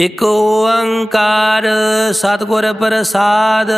ਇਕ ਓੰਕਾਰ ਸਤਿਗੁਰ ਪ੍ਰਸਾਦ,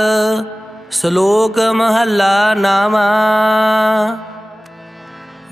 ਸ਼ਲੋਕ ਮਹੱਲਾ ਨਾਮਾ।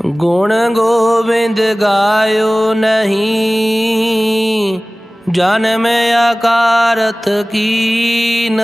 ਗੁਣ ਗੋਬਿੰਦ ਗਾਇਓ ਨਹੀਂ, ਜਨਮ ਆਕਾਰਤ ਕੀਨ।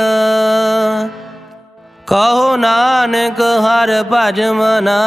ਕਹੋ ਨਾਨਕ ਹਰ ਭਜ ਮਨਾ,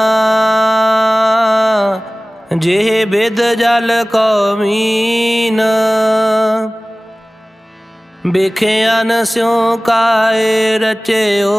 ਜਿਹ ਬਿਦ ਜਲ ਕੋ ਮੀਨ। ਬਿਖਿਆਨ ਸਿਉ ਕਾਏ ਰਚਿਓ,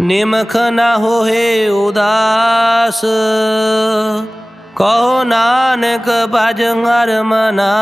ਨਿਮਖ ਨਾ ਹੋਏ ਉਦਾਸ। ਕਹੋ ਨਾਨਕ ਭਜ ਹਰ ਮਨਾ,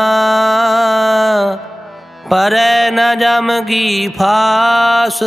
ਪਰੈ ਨ ਜਮ ਕੀ ਫਾਸ।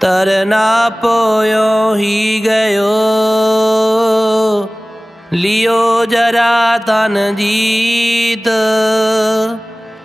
ਤਰਨਾ ਪੋਇਓ ਹੀ ਗਇਓ ਲਿਓ ਜਰਾ ਤਨ ਜੀਤ।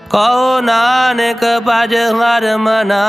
ਕਹੋ ਨਾਨਕ ਭਜ ਹਰ ਮਨਾ।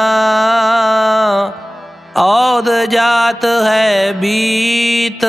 ਔਦ ਜਾਤ ਹੈ ਬੀਤ।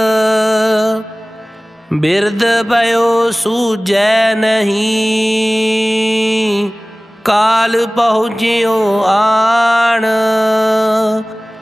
ਬਿਰਦ ਪਇਓ ਸੂਜੈ ਨਹੀਂ। ਕਾਲ ਪਹੁੰਚਿਓ ਆਣ।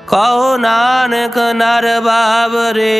ਕਹੋ ਨਾਨਕ ਨਰ ਬਾਬਰੇ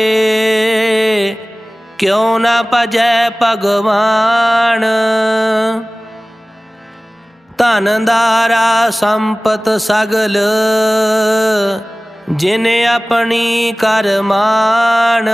ਕਿਉ ਨਾ ਭਜੈ ਭਗਵਾਨ? ਧਨ ਦਾਰਾ ਸੰਪਤ ਸਗਲ, ਜਿਨ ਆਪਣੀ ਕਰਮਾਨ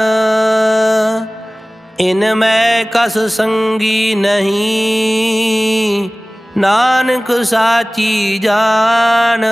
ਇਨ ਮੈਂ ਕਸ ਸੰਗੀ ਨਹੀਂ, ਨਾਨਕ ਸਾਚੀ ਜਾਣ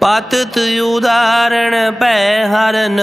ਪਤਤ ਉਦਾਹਰਣ ਪੈ ਹਰਨ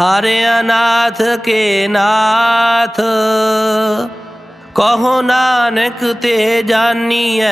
ਹਰ ਅਨਾਥ ਕੇ ਨਾਥ, ਕਹੋ ਨਾਨਕ ਤੇ ਜਾਨੀਐ,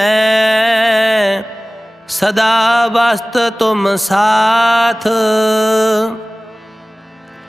ਸਦਾ ਵਸਤ ਤੁਮ ਸਾਥ।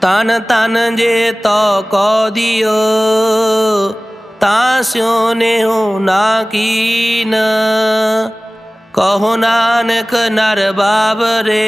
ਤਨ ਤਨ ਜੇ ਤੋ ਕੋ ਦਿਓ, ਤਾਂ ਸਿਉ ਨੇਹੁ ਨਾ ਕੀਨ। ਕਹੋ ਨਾਨਕ ਨਰ ਬਾਬਰੇ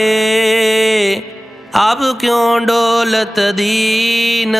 ਅਬ ਕਿਉ ਡੋਲਤ ਦੀਨ?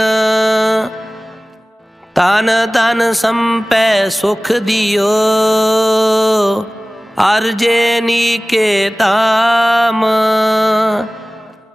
ਤਨ ਤਨ ਸੰਪੈ ਸੁਖ ਦਿਓ ਅਰਜੇ ਨੀਕੇ ਤਾਮ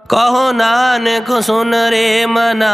ਕਹੋ ਨਾਨਕ ਸੁਨ ਰੇ ਮਨਾ,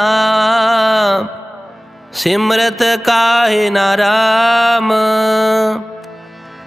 ਸਿਮਰਤ ਕਾਹੇ ਨਾਰਾਮ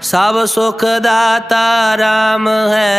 ਸਭ ਸੁਖ ਦਾਤਾ ਰਾਮ ਹੈ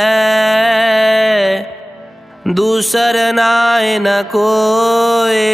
ਦੂਸਰ ਨਾਇ ਨ ਕੋਏ।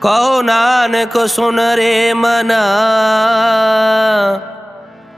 ਕਹੋ ਨਾਨਕ, ਸੁਨ ਰੇ ਮਨਾ।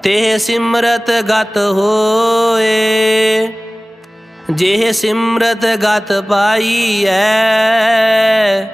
ਤੇ ਸਿਮਰਤ ਗਤ ਹੋਏ। ਜੇ ਸਿਮਰਤ ਗਤ ਪਾਈ ਐ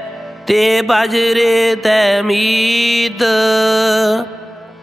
ਤੇ ਬਜਰੇ ਤੈ ਮੀਤ।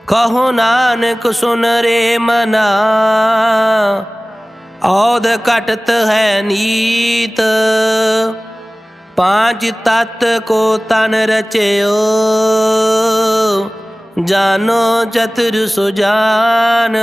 ਕਹੋ ਨਾਨਕ, ਸੁਨ ਰੇ ਮਨਾ। ਔਦ ਕਟਤ ਹੈ ਨੀਤ, ਪਾਂਚ ਤਤ ਕੋ ਤਨ ਰਚਿਓ। ਜਾਨੋ ਚਤੁਰ ਸੁਜਾਨ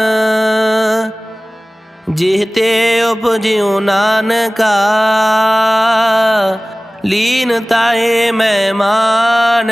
ਜਿਹਤੇ ਉਪਜਿਉ ਨਾਨਕਾ। ਲੀਨ ਤਾਏ ਮਹਿਮਾਨ,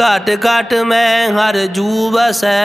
ਘਟ ਘਟ ਮੈਂ ਹਰ ਜੂ ਬਸੈ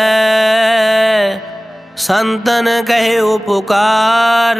ਸੰਤਨ ਕਹੇ ਉਪਕਾਰ।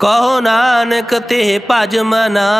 ਕਹੋ ਨਾਨਕ ਤੇ ਭਜ ਮਨਾ।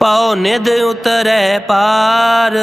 ਪਾਉ ਨਿਦ ਉਤਰੈ ਪਾਰ।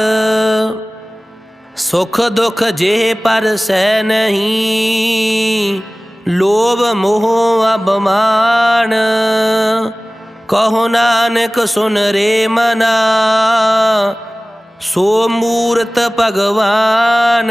ਸੁਖ ਦੁਖ ਜੇ ਪਰ ਸੈ ਨਹੀਂ। ਲੋਭ ਮੋਹ ਅਬਮਾਨ ਕਹੋ ਨਾਨਕ ਸੁਨ ਰੇ ਮਨਾ। ਸੋ ਮੂਰਤ ਭਗਵਾਨ,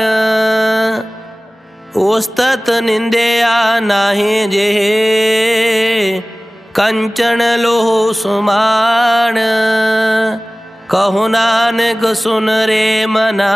ਉਸਤਤ ਨਿੰਦਿਆ ਨਾਹੀ ਜੇ, ਕੰਚਨ ਲੋਹ ਸੁਮਾਨ, ਕਹੋ ਨਾਨਕ ਸੁਨ ਰੇ ਮਨਾ,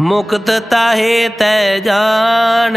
ਮੁਕਤ ਤਾਹੇ ਤੈ ਜਾਣ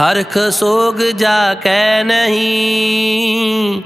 ਹਰਖ ਸੋਗ ਜਾ ਕੈ ਨਹੀਂ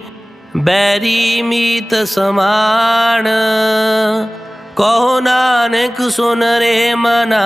ਬੈਰੀ ਮੀਤ ਸਮਾਨ ਕਹੋ ਨਾਨਕ ਸੁਨ ਰੇ ਮਨਾ।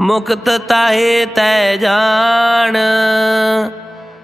ਮੁਕਤ ਤਾਹੇ ਤੈ ਜਾਣ।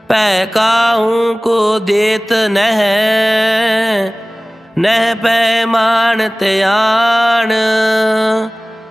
ਪੈ ਕਾਹੂ ਕੋ ਦੇਤ ਨਹਿ। ਨਹਿ ਪੈ ਮਾਨ ਧਿਆਨ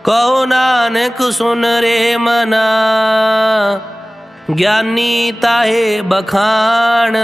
ਕਹੋ ਨਾਨਕ ਸੁਨ ਰੇ ਮਨਾ। ਗਿਆਨੀ ਤਾਹੇ ਬਖਾਣ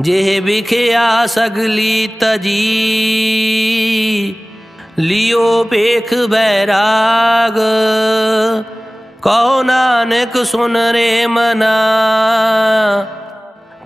ਜਿਹ ਵਿਖਿਆ ਸਗਲੀ ਤਜੀ। ਲਿਓ ਪੇਖ ਬੈਰਾਗ, ਕਹੋ ਨਾਨਕ ਸੁਨ ਰੇ ਮਨਾ।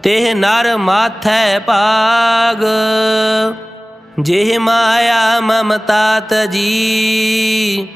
ਤੇ ਨਰ ਮਾਥੈ ਭਾਗ, ਜਿਹ ਮਾਇਆ ਮਮਤਾ ਤਜੀ।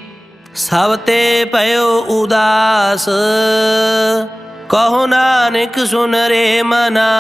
ਸਭ ਤੇ ਭਇਓ ਉਦਾਸ। ਕਹੋ ਨਾਨਕ, ਸੁਨ ਰੇ ਮਨਾ।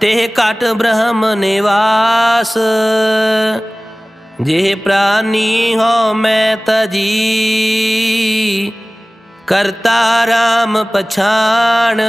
ਤੇ ਘਟ ਬ੍ਰਹਮ ਨਿਵਾਸ। ਜੇ ਪ੍ਰਾਨੀ ਹੋ ਮੈਂ ਤਜੀ। ਕਰਤਾ ਰਾਮ ਪਛਾਣ।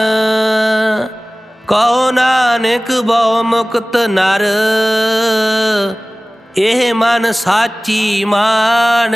ਕਹੋ ਨਾਨਕ, ਬਹੁ ਮੁਕਤ ਨਰ। ਇਹ ਮਨ ਸਾਚੀ ਮਾਨ,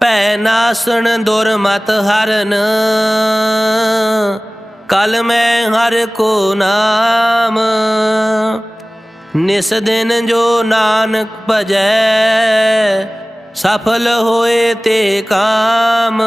ਭੈ ਨਾਸਣ ਦੁਰਮਤ ਹਰਨ। ਕਲ ਮੈਂ ਹਰ ਕੋ ਨਾਮ, ਨਿਸ ਦਿਨ ਜੋ ਨਾਨਕ ਭਜੈ, ਸਫਲ ਹੋਏ ਤੇ ਕਾਮ।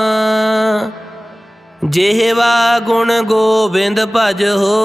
ਜਿਹਵਾ ਗੁਣ ਗੋਬਿੰਦ ਭਜ ਹੋ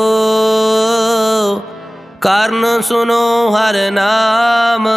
ਕਰਨ ਸੁਨੋ ਹਰ ਨਾਮ।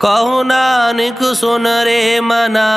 ਕਹੋ ਨਾਨਕ ਸੁਨ ਰੇ ਮਨਾ।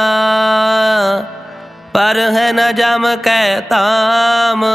ਪਰ ਹੈ ਨ ਜਮ ਕੈ ਤਾਮ।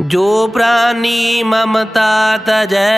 ਜੋ ਪ੍ਰਾਨੀ ਮਮਤਾ ਤਜੈ,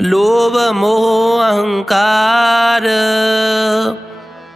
ਲੋਭ ਮੋਹ ਅਹੰਕਾਰ।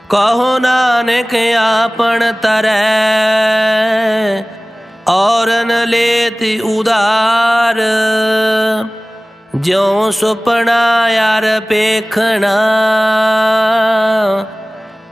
ਕਹੋ ਨਾਨਕ ਆਪਣ ਤਰੈ ਔਰਨ ਲੇਤੀ ਉਦਾਰ ਜਿਉ ਸੁਪਨਾ ਯਾਰ ਪੇਖਣਾ,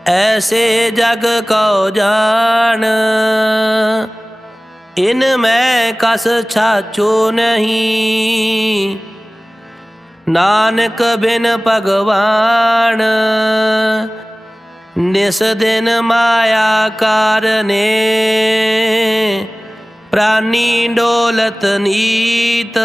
ਐਸੇ ਜਗ ਕਉ ਜਾਣ। ਇਨ ਮੈਂ ਕਸ ਛਾਚੋ ਨਹੀਂ, ਨਾਨਕ ਬਿਨ ਭਗਵਾਨ। ਨਿਸ ਦਿਨ ਮਾਇਆ ਕਾਰਨੇ ਪ੍ਰਾਨੀ ਡੋਲਤ ਨੀਤ।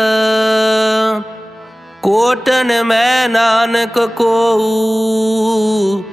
ਕੋਟਨ ਮੈਂ ਨਾਨਕ ਕੋਊ,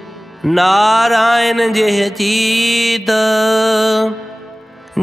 ਨਾਰਾਇਣ ਜਿਹ ਚੀਤ।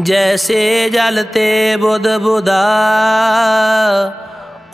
ਜੈਸੇ ਜਲ ਤੇ ਬੁਧ ਬੁਧਾ,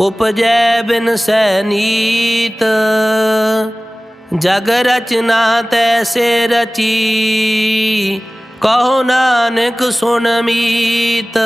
ਉਪਜੈ ਬਿਨ ਸੈਨੀਤ ਜਗ ਰਚਨਾ ਤੈਸੇ ਰਚੀ ਕਹੋ ਨਾਨਕ ਸੁਨ ਮੀਤ,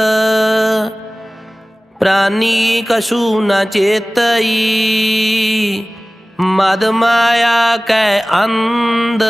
ਪ੍ਰਾਨੀ ਕਛੂ ਨ ਚੇਤਈ, ਮਦ ਮਾਇਆ ਕੈ ਅੰਧ।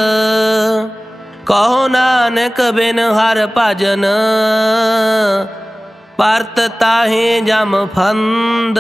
ਕਹੋ ਨਾਨਕ ਬਿਨ ਹਰ ਭਜਨ, ਪਰਤ ਤਾਹੇ ਜਮ ਫੰਦ।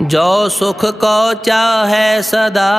ਜੋ ਸੁਖ ਕੋ ਚਾਹੈ ਸਦਾ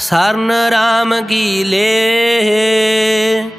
ਸਰਨ ਰਾਮ ਕੀ ਲੇ?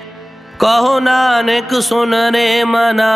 ਕਹੋ ਨਾਨਕ ਸੁਨ ਰੇ ਮਨਾ,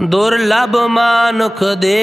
ਦੁਰਲਭ ਮਾਨੁਖ ਦੇ।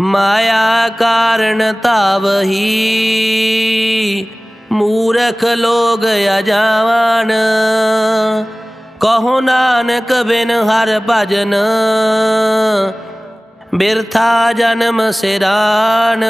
ਮਾਇਆ ਕਾਰਨ ਤਾਵਹੀ ਮੂਰਖ ਲੋਗ ਅਜਾਵਨ। ਕਹੋ ਨਾਨਕ ਬਿਨ ਹਰ ਭਜਨ ਬਿਰਥਾ ਜਨਮ ਸਿਰਾਨ।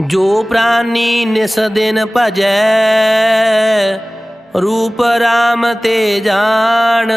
ਜੋ ਪ੍ਰਾਨੀ ਨਿਸ ਦਿਨ ਭਜੈ, ਰੂਪ ਰਾਮ ਤੇ ਜਾਣ।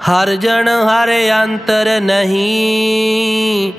ਹਰ ਜਨ ਹਰ ਅੰਤਰ ਨਹੀਂ,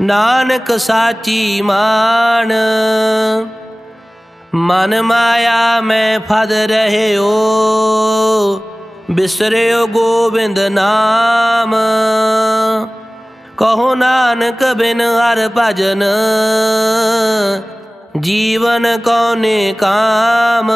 ਨਾਨਕ ਸਾਚੀ ਮਾਨ। ਮਨ ਮਾਇਆ ਮੈਂ ਫਦ ਰਹਿਓ ਬਿਸਰਿਓ ਗੋਬਿੰਦ ਨਾਮ। ਕਹੋ ਨਾਨਕ ਬਿਨ ਹਰ ਭਜਨ, ਜੀਵਨ ਕੌਨੇ ਕਾਮ।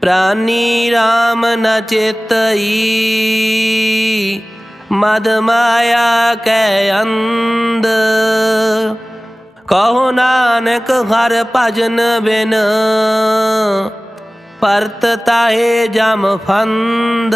ਪ੍ਰਾਨੀ RAM ਨ ਚੇਤਈ, ਮਦ ਮਾਇਆ ਕੈ ਅੰਧ। ਕਹੋ ਨਾਨਕ ਹਰ ਭਜਨ ਬਿਨ ਪਰਤ ਤਾਹੇ ਜਮ ਫੰਦ।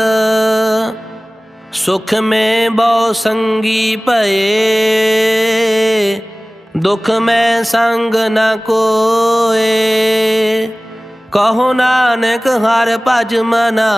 ਸੁਖ ਮੈਂ ਬਹੁ ਸੰਗੀ ਭਏ। ਦੁਖ ਮੈਂ ਸੰਗ ਨ ਕੋਏ। ਕਹੋ ਨਾਨਕ ਹਰ ਭਜ ਮਨਾ।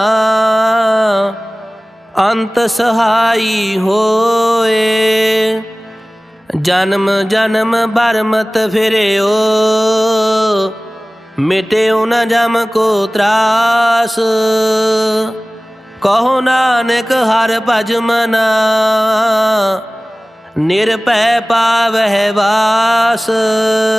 ਅੰਤ ਸਹਾਈ ਹੋਏ। ਜਨਮ ਜਨਮ ਬਰਮਤ ਫਿਰਿਓ। ਮਿਟਿਓ ਨ ਜਮ ਕੋ ਤਰਾਸ। ਕਹੋ ਨਾਨਕ ਹਰ ਭਜ ਮਨਾ, ਨਿਰਭੈ ਪਾਵਹਿ ਵਾਸ।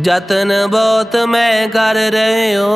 ਜਤਨ ਬਹੁਤ ਮੈਂ ਕਰ ਰਹਿਓ,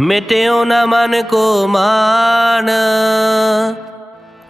ਮਿਟਿਓ ਨ ਮਨ ਕੋ ਮਾਨ।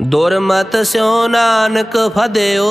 ਦੁਰਮਤ ਸਿਓ ਨਾਨਕ ਫਦਿਓ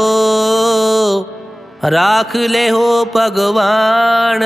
ਰਾਖ ਲਿਓ ਭਗਵਾਨ।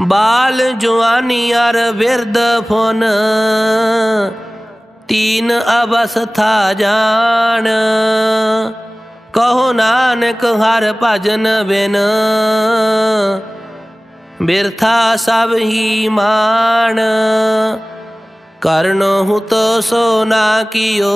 ਬਾਲ ਜਵਾਨੀ ਅਰ ਵਿਰਧ ਫੁਨ। ਤੀਨ ਅਵਸਥਾ ਜਾਣ ਕਹੋ ਨਾਨਕ ਹਰ ਭਜਨ ਬਿਨ। ਬਿਰਥਾ ਸਭ ਹੀ ਮਾਣ ਕਰਨੋ ਹੁਤ ਸੋ ਨਾ ਕੀਓ।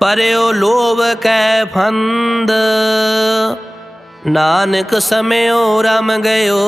ਪਰਿਓ ਲੋਭ ਕੈ ਫੰਦ। ਨਾਨਕ ਸਮਿਓ ਰਮ ਗਇਓ,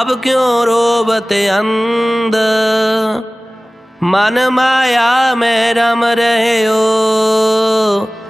ਅਬ ਕਿਉ ਰੋਬਤ ਅੰਧ। ਮਨ ਮਾਇਆ ਮੈਂ ਰਮ ਰਹਿਓ,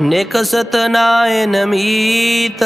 ਨਿਕਸਤ ਨਾਇਨ ਮੀਤ।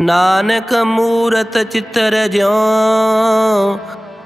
ਨਾਨਕ ਮੂਰਤ ਚਿਤਰ ਜਿਉ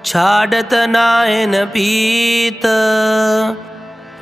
ਛਾੜਤ ਨਾਇਨ ਪੀਤ।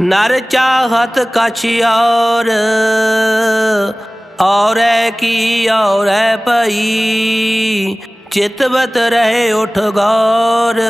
ਨਰ ਚਾਹਤ ਕਛ ਔਰ, ਔਰੈ ਕੀ ਔਰੈ ਪਈ ਚਿਤਵਤ ਰਹੇ ਉਠ ਗੌਰ,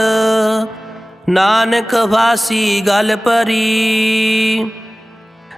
ਨਾਨਕ ਵਾਸੀ ਗਲ ਪਰੀ।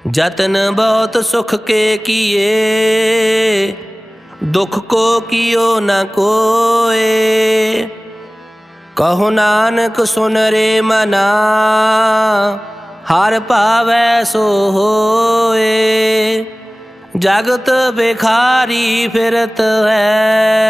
ਜਤਨ ਬਹੁਤ ਸੁਖ ਕੇ ਕੀਏ, ਦੁਖ ਕੋ ਕੀਓ ਨ ਕੋਏ। ਕਹੋ ਨਾਨਕ ਸੁਨ ਰੇ ਮਨਾ ਹਰ ਭਾਵੈ ਸੋ ਹੋਏ। ਜਗਤ ਬਿਖਾਰੀ ਫਿਰਤ ਹੈ।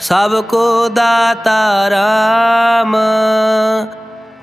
ਸਭ ਕੋ ਦਾਤਾ ਰਾਮ।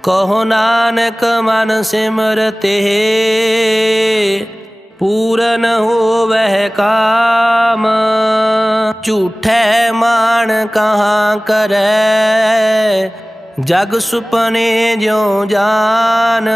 ਕਹੋ ਨਾਨਕ ਮਨ ਸਿਮਰਤੇ ਪੂਰਨ ਹੋਵਹਿ ਕਾਮ। ਝੂਠੈ ਮਾਨ ਕਹਾ ਕਰੈ। ਜਗ ਸੁਪਨੇ ਜਿਉ ਜਾਨ,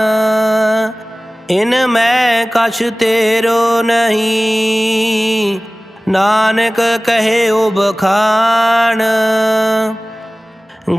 ਇਨ ਮੈਂ ਕਛ ਤੇਰੋ ਨਹੀਂ। ਨਾਨਕ ਕਹੇ ਉਹ ਬਖਾਨ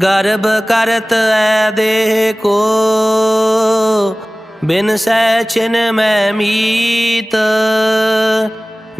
ਗਰਭ ਕਰਤ ਐ ਦੇਹ ਕੋ ਬਿਨ ਸੈ ਛਿਨ ਮੈਂ ਮੀਤ।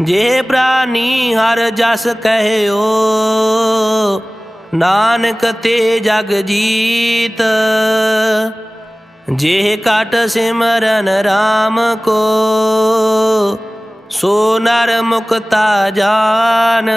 ਜੇ ਪ੍ਰਾਨੀ ਹਰ ਜਸ ਕਹਿਓ ਨਾਨਕ ਤੇ ਜਗ ਜੀਤ। ਜੇ ਕਟ ਸਿਮਰਨ RAM ਕੋ, ਸੋ ਨਰ ਮੁਕਤਾ ਜਾਨ।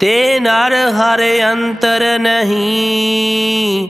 ਤੇ ਨਰ ਹਰ ਅੰਤਰ ਨਹੀਂ,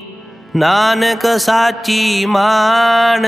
ਨਾਨਕ ਸਾਚੀ ਮਾਨ।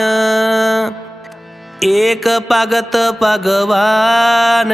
ਏਕ ਭਗਤ ਭਗਵਾਨ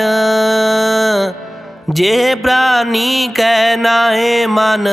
ਜੇ ਪ੍ਰਾਨੀ ਕੈ ਨਾਹੇ ਮਨ,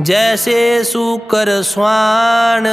ਜੈਸੇ ਸੂਕਰ ਸਵਾਨ,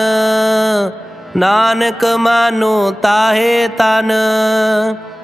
ਨਾਨਕ ਮਾਨੋ ਤਾਹੇ ਤਨ,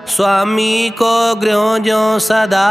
ਸੁਆਮੀ ਕੋ ਗ੍ਰਹਿ ਜੋ ਸਦਾ,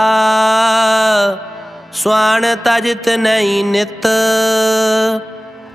ਸਵਾਨ ਤਜਤ ਨਹੀਂ ਨਿਤ,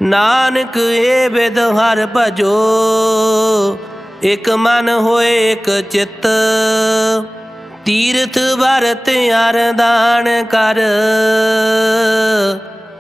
ਨਾਨਕ ਏ ਬਿਦ ਹਰ ਭਜੋ, ਇਕ ਮਨ ਹੋਏ ਇਕ ਚਿੱਤ। ਤੀਰਥ ਵਰਤ ਅਰਦਾਨ ਕਰ।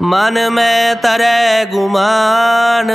ਮਨ ਮੈਂ ਤਰੈ ਗੁਮਾਨ।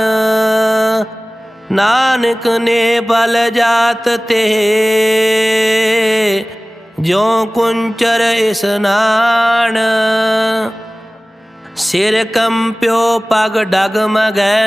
ਨਾਨਕ ਨੇ ਬਲ ਜਾਤ ਤੇ। ਜੋ ਕੁੰਚਰ ਇਸਨਾਨ ਸਿਰ ਕੰਪਿਓ ਪਗ ਡਗਮਗੈ।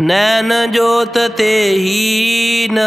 ਨੈਣ ਜੋਤ ਤੇ ਹੀਨ।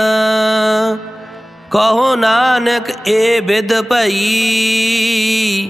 ਕਹੋ ਨਾਨਕ ਏ ਬਿਦ ਭਈ,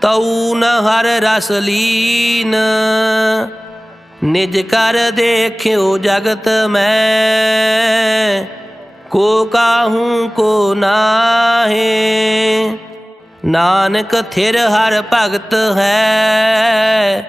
ਤਉ ਨ ਹਰ ਰਸ ਲੀਨ। ਨਿਜ ਕਰ ਦੇਖਿਓ ਜਗਤ ਮੈਂ, ਕੋ ਕਾਹੂ ਕੋ ਨਾਹੇ। ਨਾਨਕ ਥਿਰ ਹਰ ਭਗਤ ਹੈ,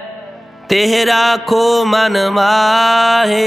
ਤਿਹ ਰਾਖੋ ਮਨ ਮਾਹੇ।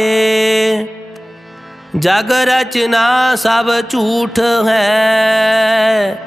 ਜਗ ਰਚਨਾ ਸਭ ਝੂਠ ਹੈ।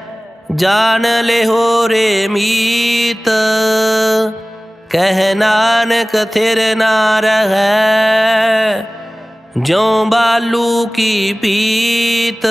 ਜਾਣ ਲਿਹੋ ਰੇ ਮੀਤ। ਕਹਿ ਨਾਨਕ ਥਿਰ ਨਾ ਰਹੈ। ਜਿਉ ਬਾਲੂ ਕੀ ਪੀਤ।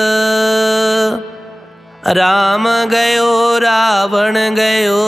ਰਾਮ ਗਇਓ, ਰਾਵਣ ਗਇਓ।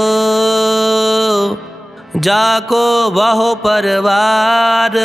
ਜਾ ਕੋ ਬਹੁ ਪਰਵਾਰ।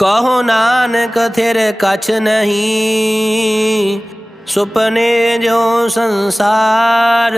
ਕਹੋ ਨਾਨਕ, ਥਿਰ ਕਛ ਨਹੀਂ। ਸੁਪਨੇ ਜੋ ਸੰਸਾਰ,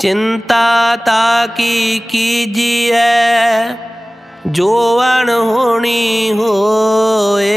ਚਿੰਤਾ ਤਾ ਕੀ ਕੀਜੀਐ? ਜੋ ਅਣ ਹੋਣੀ ਹੋਏ,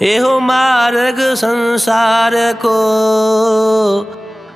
ਇਹੋ ਮਾਰਗ ਸੰਸਾਰ ਕੋ।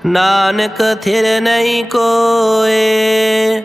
ਨਾਨਕ, ਥਿਰ ਨਹੀਂ ਕੋਏ।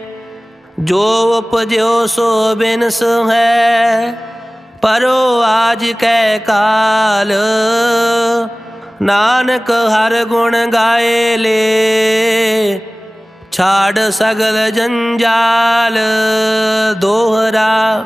ਜੋ ਉਪਜਿਓ ਸੋ ਬਿਨਸ ਹੈ, ਪਰੋ ਆਜ ਕੈ ਕਾਲ। ਨਾਨਕ ਹਰ ਗੁਣ ਗਾਏ ਲੇ, ਛਾੜ ਸਗਲ ਜੰਜਾਲ। ਦੋਹਰਾ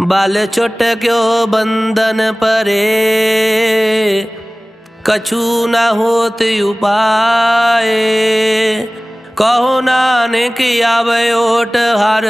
ਬਲ ਛੁੱਟ ਕਿਓ ਬੰਧਨ ਪਰੇ, ਕਛੂ ਨਾ ਹੋਤ ਉਪਾਏ। ਕਹੋ ਨਾਨਕ ਆਵੇ ਓਟ ਹਰ।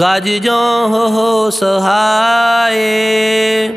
ਗਜ ਜੋ ਹੋ ਸਹਾਏ।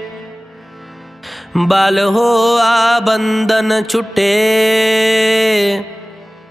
ਬਲ ਹੋ ਆ ਬੰਧਨ ਛੁਟੇ।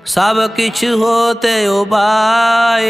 ਸਭ ਕਿਛ ਹੋਤੇ ਉਪਾਏ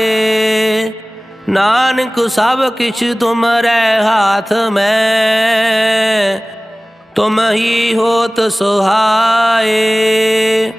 ਨਾਨਕ ਸਭ ਕਿਛ ਤੁਮਰੇ ਹਾਥ ਮੈਂ। ਤੁਮ ਹੀ ਹੋਤ ਸੁਹਾਏ।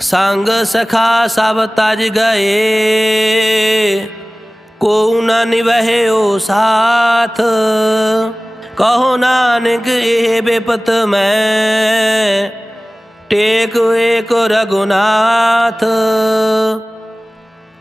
ਸੰਗ ਸਖਾ ਸਭ ਤਜ ਗਏ ਕੋ ਨ ਨਿਵਹਿਓ ਸਾਥ ਕਹੋ ਨਾਨਕ ਇਹ ਬਿਪਤ ਮੈਂ ਟੇਕ ਏਕ ਰਗੁਨਾਥ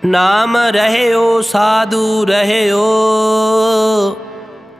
ਨਾਮ ਰਹਿਓ ਸਾਧੂ ਰਹਿਓ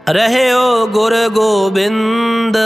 ਰਹਿਓ ਗੁਰ ਗੋਬਿੰਦ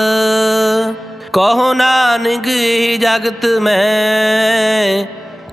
ਕਹੋ ਨਾਨਕ, ਇਹ ਜਗਤ ਮੈਂ।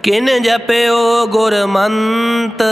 ਕਿਨ ਜਪਿਓ ਗੁਰਮੰਤ।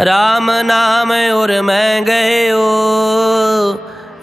RAM ਨਾਮ ਔਰ ਮੈਂ ਗਇਓ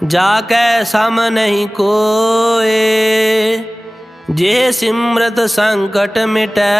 ਜਾ ਕੈ ਸਮ ਨਹੀਂ ਕੋਏ। ਜੇ ਸਿਮਰਤ ਸੰਕਟ ਮਿਟੈ,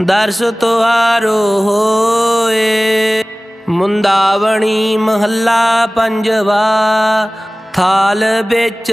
ਦਰਸ ਤੁਹਾਰੋ ਹੋਏ। ਮੁੰਦਾਵਣੀ ਮਹੱਲਾ ਪੰਜਵਾ ਥਾਲ ਵਿੱਚ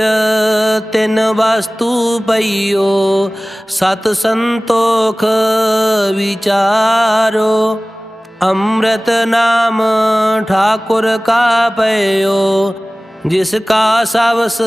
ਤਿੰਨ ਵਸਤੂ ਪਈਓ, ਸਤ ਸੰਤੋਖ ਵਿਚਾਰੋ। ਅੰਮ੍ਰਿਤ ਨਾਮ ਠਾਕੁਰ ਕਾ ਪਇਓ ਜਿਸ ਕਾ ਸਵਸ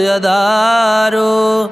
ਯਦਾਰੋ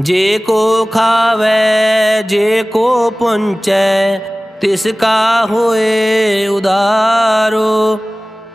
ਜੇ ਕੋ ਖਾਵੇ, ਜੇ ਕੋ ਪੁੰਚੈ, ਤਿਸ ਕਾ ਹੋਏ ਉਦਾਰੋ।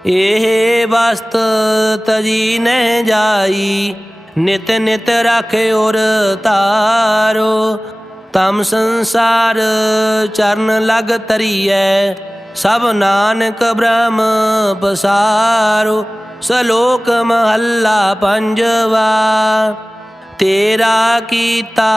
ਇਹ ਵਸਤ ਤਜੀ ਨਹਿ ਜਾਈ, ਨਿਤ ਨਿਤ ਰਾਖੇ ਔਰ ਤਾਰੋ ਤਮ ਸੰਸਾਰ ਚਰਨ ਲਗ ਤਰੀਐ ਸਭ ਨਾਨਕ ਬ੍ਰਹਮ ਪਸਾਰੋ। ਸਲੋਕ ਮਹੱਲਾ ਪੰਜਵਾ, ਤੇਰਾ ਕੀਤਾ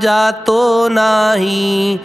ਜਾਤੋ ਨਾਹੀ,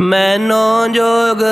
ਮੈਨੋ ਜੋਗ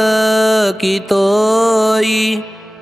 ਕੀ ਤੋਈ।